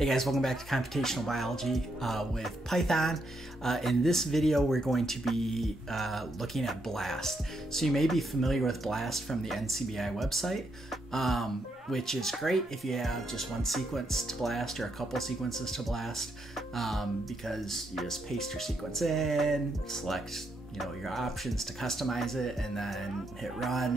Hey guys, welcome back to Computational Biology uh, with Python. Uh, in this video, we're going to be uh, looking at BLAST. So you may be familiar with BLAST from the NCBI website, um, which is great if you have just one sequence to BLAST or a couple sequences to BLAST, um, because you just paste your sequence in, select you know your options to customize it and then hit run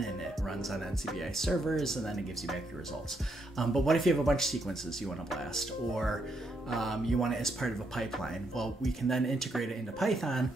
and it runs on NCBI servers and then it gives you back your results. Um, but what if you have a bunch of sequences you want to blast or um, you want it as part of a pipeline? Well, we can then integrate it into Python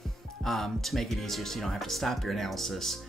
um, to make it easier so you don't have to stop your analysis,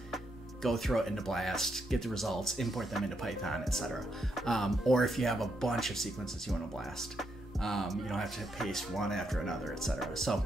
go throw it into Blast, get the results, import them into Python, etc. Um, or if you have a bunch of sequences you want to blast, um, you don't have to paste one after another, etc. So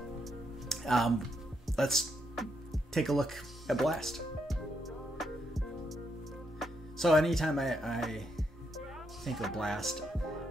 um, let's take a look at Blast. So anytime I, I think of Blast,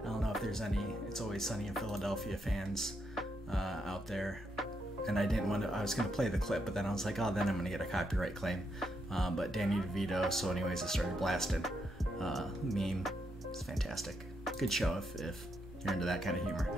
I don't know if there's any It's Always Sunny in Philadelphia fans uh, out there. And I didn't want to, I was going to play the clip, but then I was like, oh, then I'm going to get a copyright claim. Uh, but Danny DeVito, so anyways, I started blasting. Uh, meme, it's fantastic. Good show if, if you're into that kind of humor.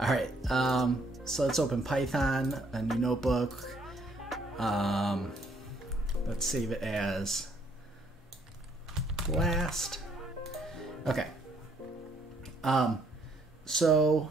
All right, um, so let's open Python, a new notebook. Um, let's save it as blast. Okay. Um, so,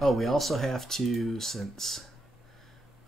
oh, we also have to, since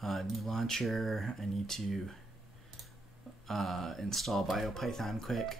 uh, new launcher, I need to uh, install BioPython quick.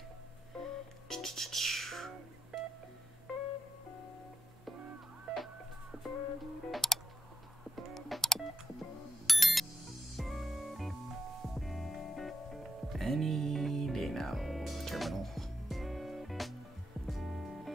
Any day now, terminal.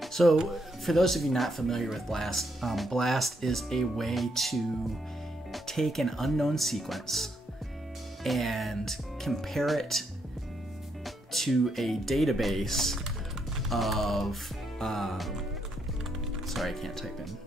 So, for those of you not familiar with BLAST, um, BLAST is a way to take an unknown sequence and compare it to a database of. Um, sorry, I can't type in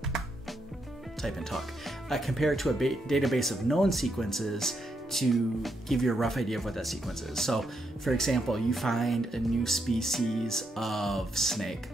type and talk. Uh, compare it to a ba- database of known sequences to give you a rough idea of what that sequence is. So, for example, you find a new species of snake,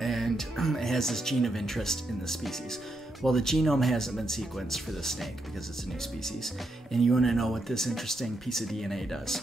and it has this gene of interest in the species. Well, the genome hasn't been sequenced for the snake because it's a new species, and you want to know what this interesting piece of DNA does.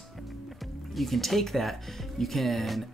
You can take that, you can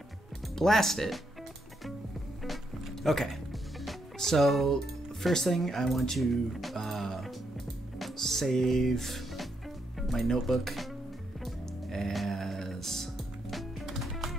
blast it. Okay, so first thing I want to uh, save my notebook as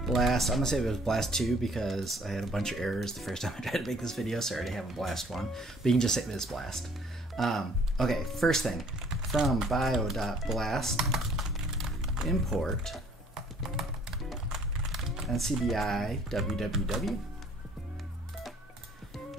Blast. I'm gonna say it was Blast 2 because I had a bunch of errors the first time I tried to make this video, so I already have a Blast 1. But you can just save it as Blast. Um, okay, first thing. From bio.blast import ncbi www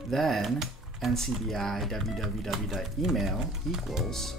then ncbi www.email equals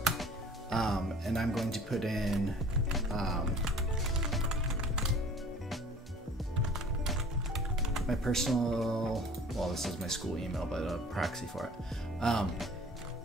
um, and I'm going to put in um, my personal, well, this is my school email, but a proxy for it. Um,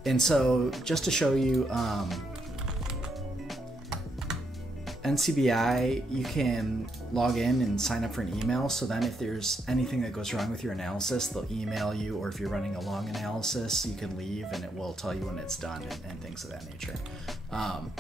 and so just to show you, um, NCBI, you can log in and sign up for an email. So then, if there's anything that goes wrong with your analysis, they'll email you, or if you're running a long analysis, you can leave and it will tell you when it's done and, and things of that nature. Um,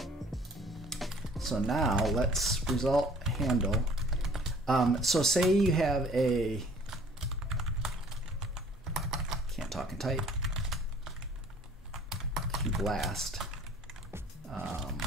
so now let's result handle. Um, so say you have a can't talk and type blast um,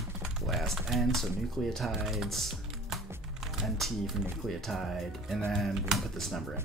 blast. N so nucleotides nt for nucleotide. And then we can put this number in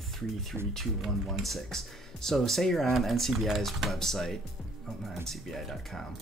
8332116 so say you're on ncbi's website. Oh not ncbi.com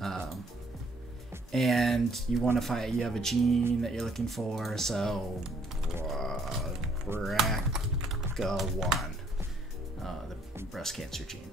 um, and you want to find you have a gene that you're looking for. So uh, BRCA1 uh, the breast cancer gene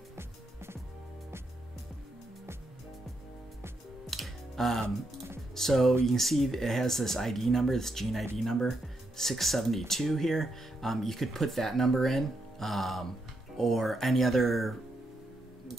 um, so you can see it has this ID number, this gene ID number, 672 here. Um, you could put that number in, um, or any other.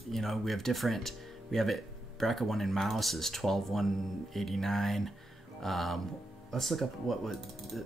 You know, we have different. We have it BRCA1 in mouse is 12189. Um, let's look up what would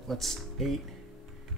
what's eight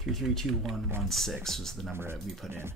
332116 was the number that we put in.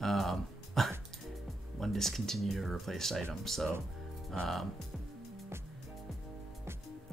Um, discontinued or replaced item. So um,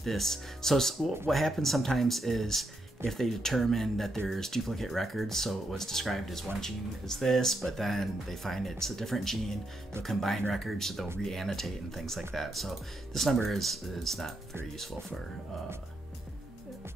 this. So what happens sometimes is if they determine that there's duplicate records, so it was described as one gene is this, but then they find it's a different gene, they'll combine records, they'll re-annotate and things like that. So this number is is not very useful for uh,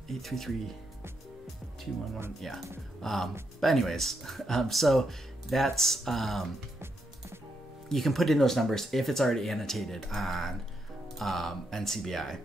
833211. Yeah. Um, but anyways, um, so that's um, you can put in those numbers if it's already annotated on um, NCBI.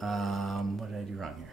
Um, what did I do wrong here?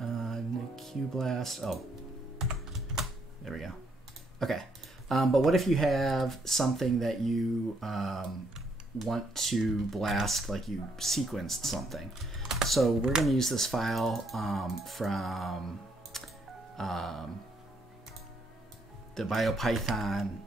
Uh, QBlast. Oh, there we go. Okay. Um, but what if you have something that you um, want to blast, like you sequenced something? So we're going to use this file um, from um, the BioPython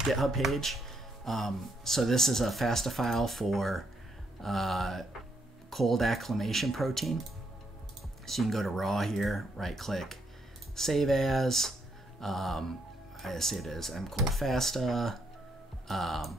GitHub page. Um, so this is a FASTA file for uh, cold acclimation protein. So you can go to raw here, right click, save as. Um, I see it as mcold FASTA. Um,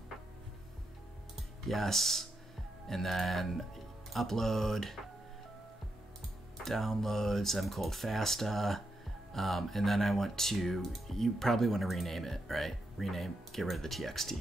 yes, and then upload, downloads mcold FASTA. Um, and then I want to, you probably want to rename it, right? Rename, get rid of the txt.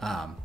Um,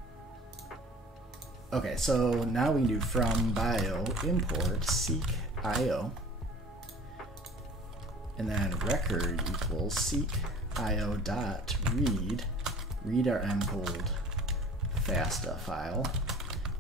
okay, so now we do from bio import seek io and then record equals seek io dot read read our mcold fasta file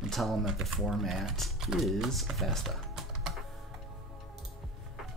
and tell them that the format is fasta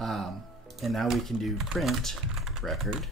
um, and now we can do print record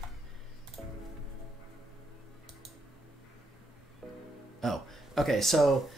oh okay so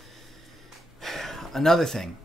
another thing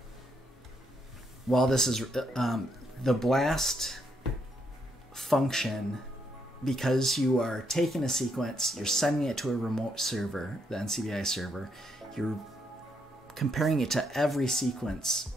while this is um, the blast function because you are taking a sequence, you're sending it to a remote server, the NCBI server, you're comparing it to every sequence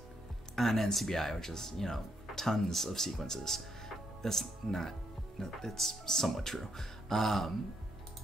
on NCBI, which is, you know, tons of sequences. That's not, it's somewhat true. Um,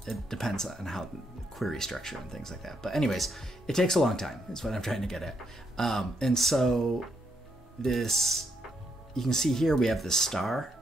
it depends on how query structure and things like that. But anyways, it takes a long time, is what I'm trying to get at. Um, and so this, you can see here we have the star.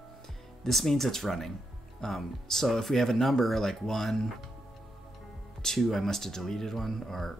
This means it's running. Um, so if we have a number like one, two, I must have deleted one, or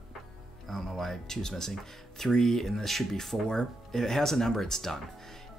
I don't know why two is missing. Three, and this should be four. If it has a number, it's done.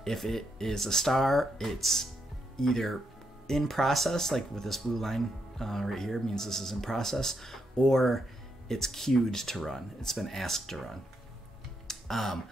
If it is a star, it's either in process, like with this blue line uh, right here, means this is in process, or it's queued to run. It's been asked to run. Um,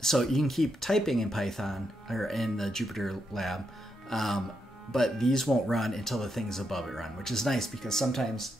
so you can keep typing in Python or in the Jupyter lab, um, but these won't run until the things above it run, which is nice because sometimes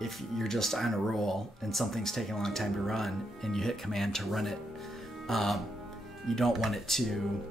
if you're just on a roll and something's taking a long time to run and you hit command to run it, um, you don't want it to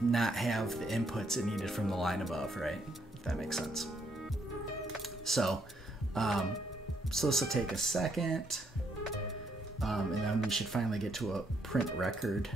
not have the inputs it needed from the line above, right? If that makes sense. So, um, so this will take a second. Um, and then we should finally get to a print record.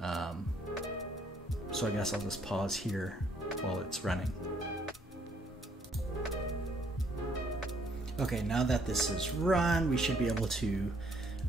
Um, so I guess I'll just pause here while it's running. Okay, now that this is run, we should be able to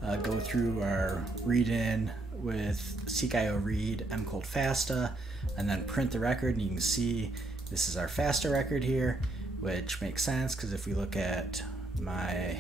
uh, go through our read-in with SeqIO read mcold fasta and then print the record and you can see this is our fasta record here which makes sense because if we look at my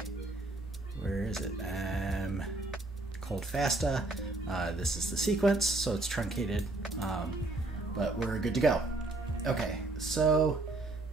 where is it? Um, FASTA. Uh, this is the sequence, so it's truncated, um, but we're good to go. Okay, so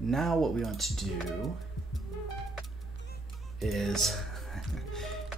now what we want to do is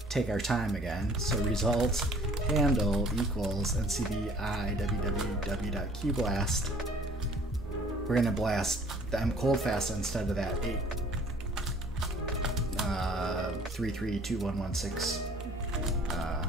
take our time again. So result handle equals ncbi www.qblast. We're gonna blast the M cold fast instead of that eight uh, 332116 uh,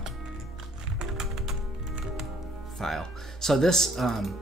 file. So this um,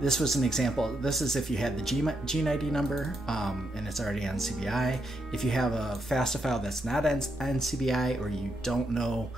this was an example. This is if you had the Gene ID number um, and it's already on NCBI. If you have a FASTA file that's not on NCBI, or you don't know,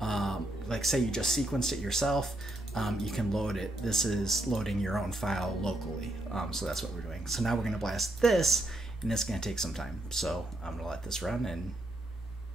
um, like say you just sequenced it yourself, um, you can load it. This is loading your own file locally. Um, so that's what we're doing. So now we're going to blast this and it's going to take some time. So I'm to let this run and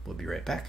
we'll be right back.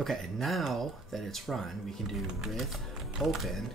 Okay, now that it's run, we can do with open,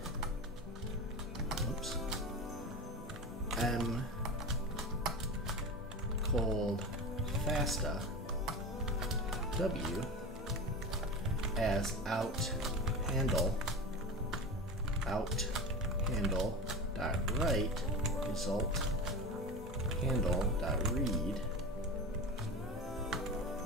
oops, m cold fasta w as out handle out handle dot write result handle dot read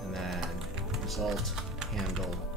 and then result handle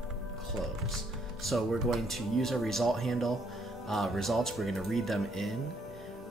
close. So we're going to use a result handle uh, results. We're going to read them in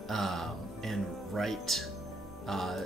um, and write uh,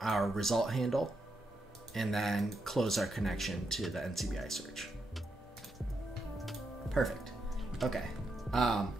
our result handle and then close our connection to the NCBI search. Perfect. Okay. Um,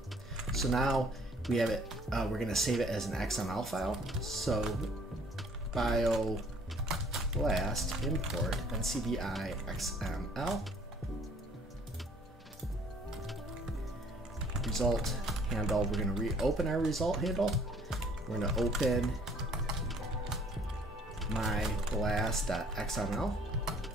so now we have it. Uh, we're going to save it as an XML file. So bio blast import ncbi xml result handle we're going to reopen our result handle. We're going to open my blast.xml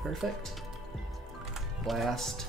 perfect. Blast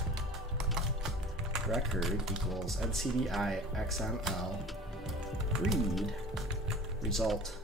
record equals ncbi xml read result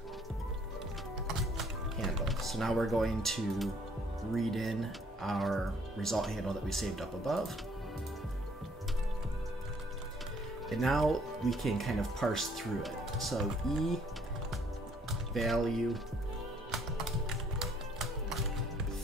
handle. So now we're going to read in our result handle that we saved up above. And now we can kind of parse through it. So E value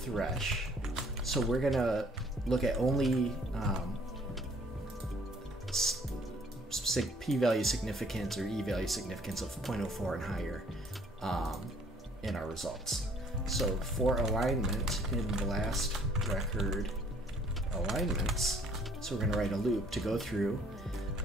thresh. So we're gonna look at only um, p-value significance or e-value significance of 0.04 and higher um, in our results. So for alignment in the last record alignments, so we're going to write a loop to go through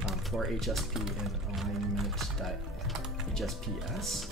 um, for HSP and alignment.hsps.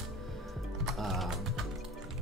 Um,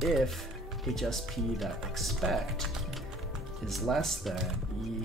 if hsp.expect is less than e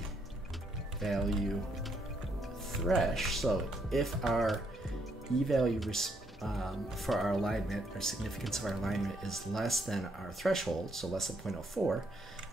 value thresh. So if our e-value um, for our alignment or significance of our alignment is less than our threshold, so less than 0.04,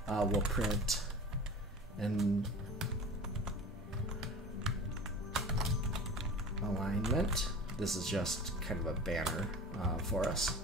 uh, we'll print an alignment. This is just kind of a banner uh, for us.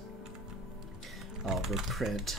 I'll reprint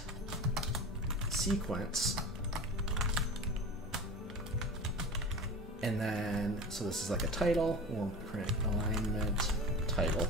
sequence And then, so this is like a title. We'll print alignment title.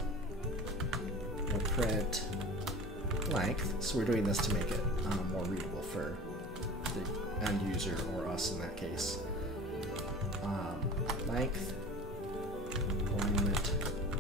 We'll print length. So we're doing this to make it um, more readable for the end user or us in that case. Um, length, alignment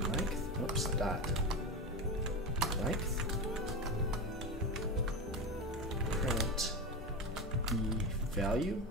length, oops, dot length. Print e value.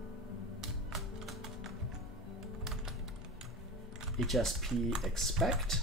Hsp expect.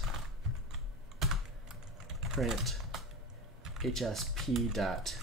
Print hsp dot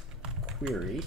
query.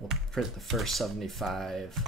We'll print the first 75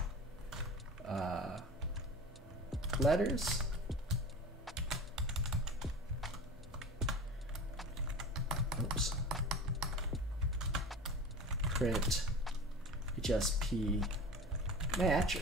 uh, letters. Oops. Print hsp match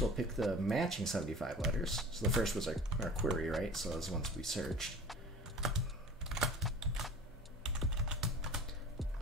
we'll pick the matching 75 letters. So the first was our, our query, right? So those ones we searched.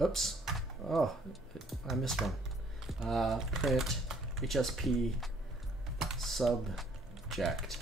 Oops. Oh, I missed one. Uh, print HSP subject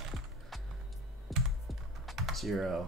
0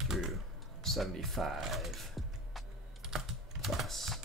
through 75 plus.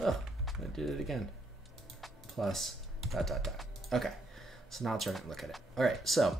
Oh, I did it again. Plus dot dot dot. Okay, so now let's run it and look at it. All right, so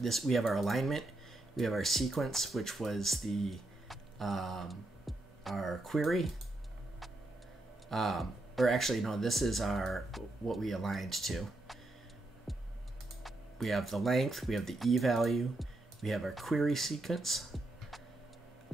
this we have our alignment, we have our sequence, which was the um, our query. Um, or actually, no, this is our what we aligned to. We have the length, we have the e value, we have our query sequence,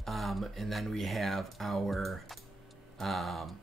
um, and then we have our um,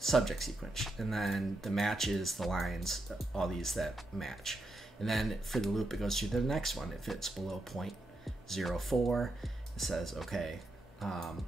subject sequence. And then the matches, the lines, all these that match. And then for the loop, it goes to the next one. If it's below 0.04, it says, okay, um,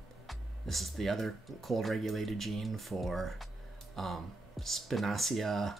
this is the other cold regulated gene for um, Spinacia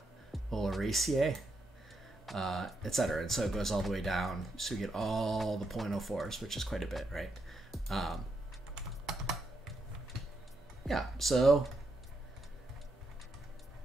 oleracea, uh, etc. And so it goes all the way down. So you get all the 0.04s, which is quite a bit, right? Um, yeah, so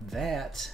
that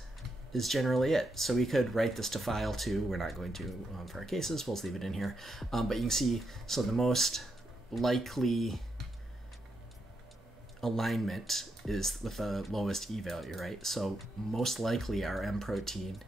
is generally it. So we could write this to file too. We're not going to um, for our cases. We'll leave it in here. Um, but you can see, so the most likely alignment is with the lowest E value, right? So most likely our M protein,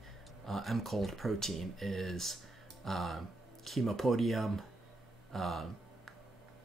uh, M cold protein is um, Chenopodium um,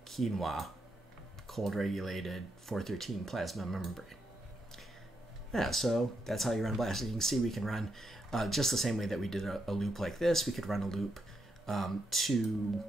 quinoa cold regulated 413 plasma membrane. Yeah, so that's how you run blast. And you can see we can run uh, just the same way that we did a, a, loop like this. We could run a loop um, to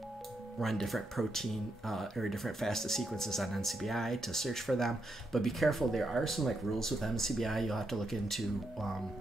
run different protein uh, or different FASTA sequences on NCBI to search for them. But be careful, there are some like rules with NCBI you'll have to look into. Um,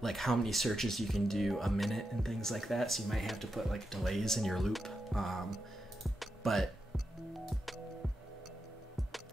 like how many searches you can do a minute and things like that. So you might have to put like delays in your loop. Um, but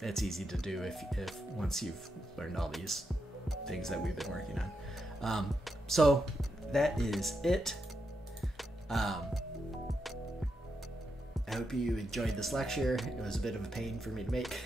it's easy to do if, if once you've learned all these things that we've been working on. Um, so that is it. Um, I hope you enjoyed this lecture. It was a bit of a pain for me to make.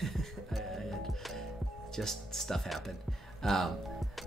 Just stuff happened. Um,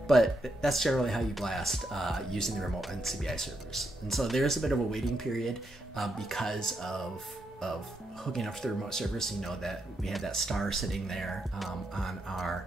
but that's generally how you blast uh, using the remote NCBI servers. And so there's a bit of a waiting period um, because of of hooking up to the remote servers. You know that we had that star sitting there um, on our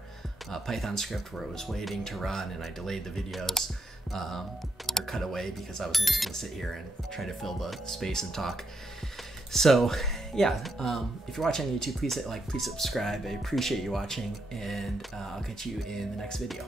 uh, Python script where it was waiting to run, and I delayed the videos um, or cut away because I wasn't just to sit here and try to fill the space and talk. So, yeah, um, if you're watching on YouTube, please hit like, please subscribe. I appreciate you watching, and uh, I'll catch you in the next video.